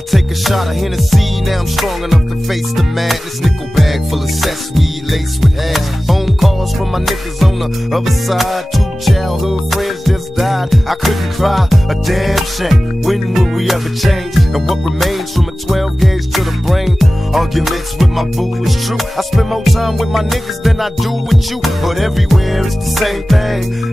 take a shot of Hennessy, now I'm strong enough to face the madness. Nickel bag full of cess weed laced with hash. Phone calls from my niggas on the other side. Two childhood friends just died. I couldn't cry, a damn shame. When will we ever change? And what remains from a 12 gauge to the brain? Arguments with my boo is true. I spend more time with my niggas than I do with you. But everywhere it's the same thing.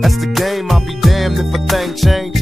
That's the game. I'll be damned if a thing change.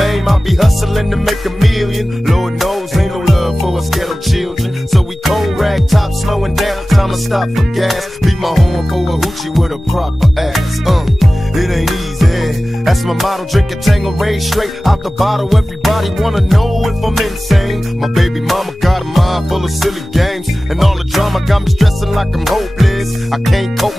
Fame. I'll be hustling to make a million. Lord knows ain't no love for us ghetto children. So we cold rag top slowing down. Time to stop for gas. Beat my horn for a hoochie with a proper ass. Uh, it ain't easy. That's my motto. Drink a Tanqueray straight out the bottle. Everybody wanna know if I'm insane. My baby mama got a mind full of silly games. And all the drama got me stressing like I'm hopeless. I can't cope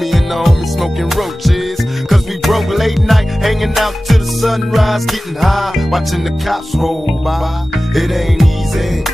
me and the homie smoking roaches. Cause we broke late night, hanging out to the sunrise, getting high, watching the cops roll by. It ain't easy.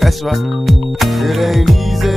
That's right. It ain't easy.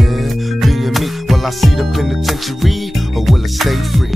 Yeah, being me. Will I see the penitentiary or will I stay free?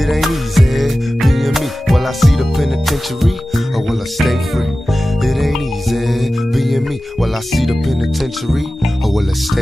It ain't easy. Being me. Will I see the penitentiary or will I stay free? It ain't easy. Being me. Will I see the penitentiary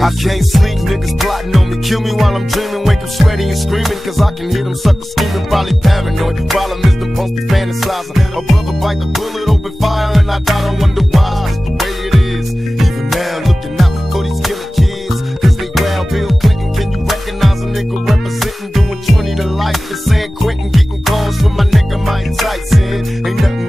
I can't sleep, niggas plotting on me. Kill me while I'm dreaming. Wake up sweaty and screaming. Cause I can hear them suckers scheming. Probably paranoid. Problem is the post be fantasizing. A brother bite the bullet, open fire, and I die. Don't wonder why. It's the way it is. Even now, looking out for these killer kids. Cause they wild Bill Clinton. Can you recognize a nigga representing? Doing 20 to life. And San Quentin getting calls from my nigga Mike Tyson. Ain't nothing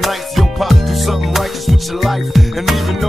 nice. Yo, pop, do something righteous with your life. And even though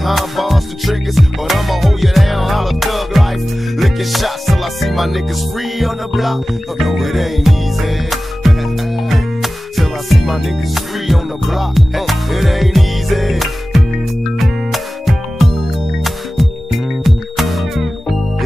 behind bars than triggers. But I'ma hold you down, holla thug life. Licking shots till I see my niggas free on the block. Oh, no, it ain't easy. till I see my niggas free on the block. Hey, it ain't easy.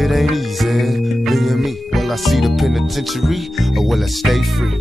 It ain't easy being me. Will I see the penitentiary or will I stay free?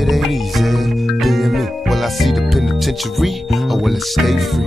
It ain't easy see the penitentiary or will I stay free?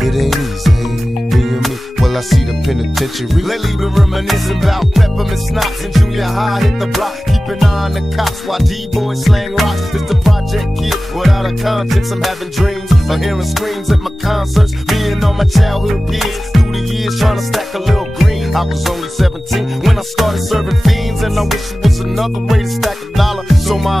It ain't easy eh? being me. Will I see the penitentiary? Lately been reminiscing about peppermint schnapps in junior high. Hit the block, keep an eye on the cops while D-boys slang rocks. It's the project kid without a conscience. I'm having dreams of hearing screams at my concerts. And all my childhood peers through the years trying to stack a little green. I was only 17 when I started serving fiends, and I wish it was another way to stack a dollar. So my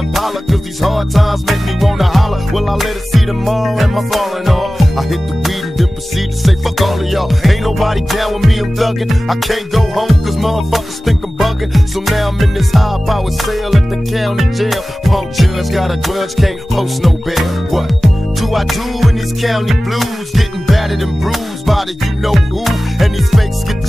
Impala, cause these hard times make me wanna holler. Will I let it see tomorrow? Am I falling off? I hit the weed and then proceed to say fuck all of y'all. Ain't nobody down with me, I'm thuggin'. I can't go home cause motherfuckers think I'm bugging. So now I'm in this high power cell at the county jail. Punk judge got a grudge, can't post no bail. What? do I do in these county blues? Getting battered and bruised by the you know who. And these fakes get to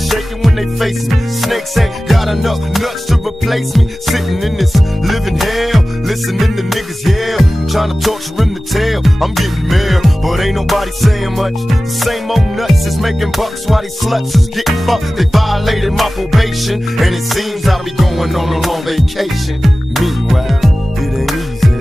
shaking when they face me. Snakes ain't got enough nuts to replace me. Sitting in this living hell, listening to niggas yell. Trying to torture him to tell. I'm getting mail, but ain't nobody saying much. The same old nuts is making bucks while these sluts is getting fucked. They violated my probation, and it seems I'll be going on a long vacation. Meanwhile, it ain't easy.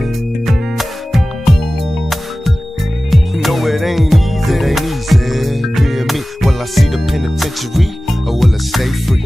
No, it ain't easy. It ain't easy being me. Will I see the penitentiary or will I stay free?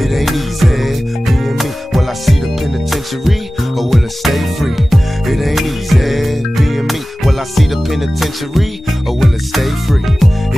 It ain't easy being me. Will I see the penitentiary penitentiary or will it stay free?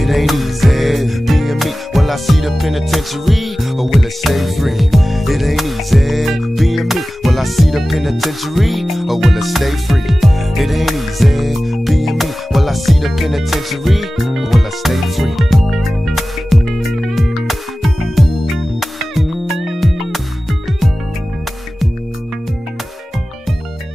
It ain't easy being me. Will I see the penitentiary or will I stay free? It ain't easy being me. Will I see the penitentiary or will I stay free? It ain't easy being me. Will I see the penitentiary